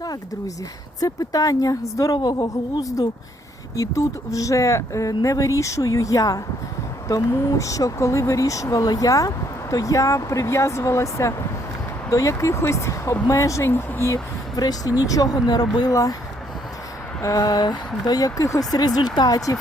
Так, друзі, це питання здорового глузду, і тут вже е, не вирішую я. Тому що коли вирішувала я, то я прив'язувалася до якихось обмежень і, врешті, нічого не робила, е, до якихось результатів.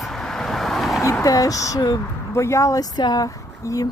І теж е, боялася, і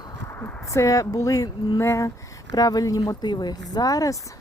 це були неправильні мотиви. Зараз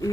і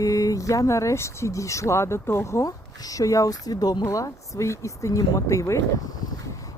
я нарешті дійшла до того, що я усвідомила свої істинні мотиви,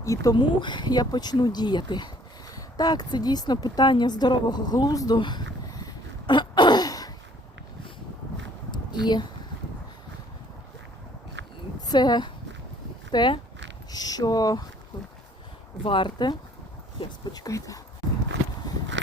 і тому я почну діяти. Так, це дійсно питання здорового глузду. І це те, що варте. Зараз почекайте.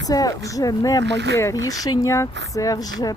Це вже не моє рішення, це вже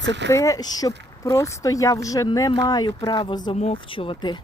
це те, що просто я вже не маю права замовчувати.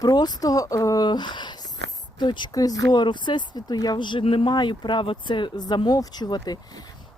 Просто е, з точки зору Всесвіту я вже не маю права це замовчувати.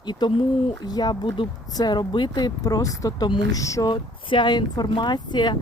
І тому я буду це робити просто тому, що ця інформація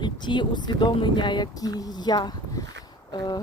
і ті усвідомлення, які я. Е,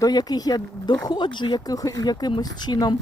до яких я доходжу яких, якимось чином,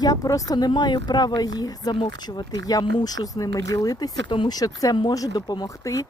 я просто не маю права їх замовчувати. Я мушу з ними ділитися, тому що це може допомогти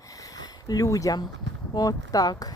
людям. От так.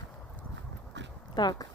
Так.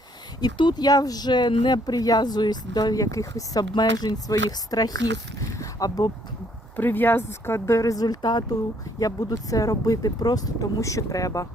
І тут я вже не прив'язуюсь до якихось обмежень своїх страхів або прив'язка до результату. Я буду це робити просто тому, що треба.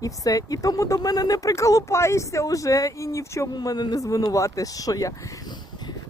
І все. І тому до мене не приколупаєшся вже і ні в чому мене не звинуватиш, що я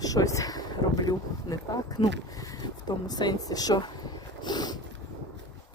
щось роблю не так. Ну, в тому сенсі, що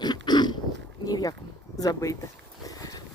ні в якому забийте.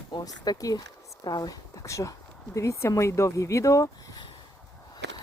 Ось такі справи. Так що дивіться мої довгі відео.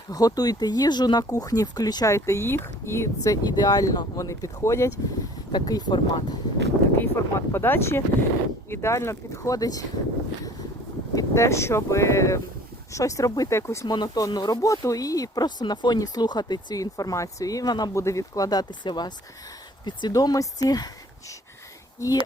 Готуйте їжу на кухні, включайте їх, і це ідеально вони підходять. Такий формат. Такий формат подачі ідеально підходить під те, щоб е, щось робити, якусь монотонну роботу, і просто на фоні слухати цю інформацію. І вона буде відкладатися у вас в підсвідомості. І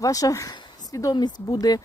ваша свідомість буде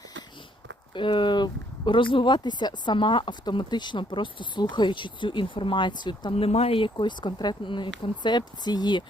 е, розвиватися сама автоматично, просто слухаючи цю інформацію. Там немає якоїсь конкретної концепції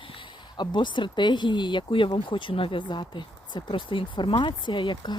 або стратегії, яку я вам хочу нав'язати. Це просто інформація, яка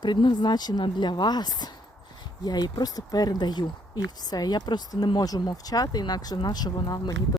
предназначена для вас. Я її просто передаю. І все. Я просто не можу мовчати, інакше наша вона мені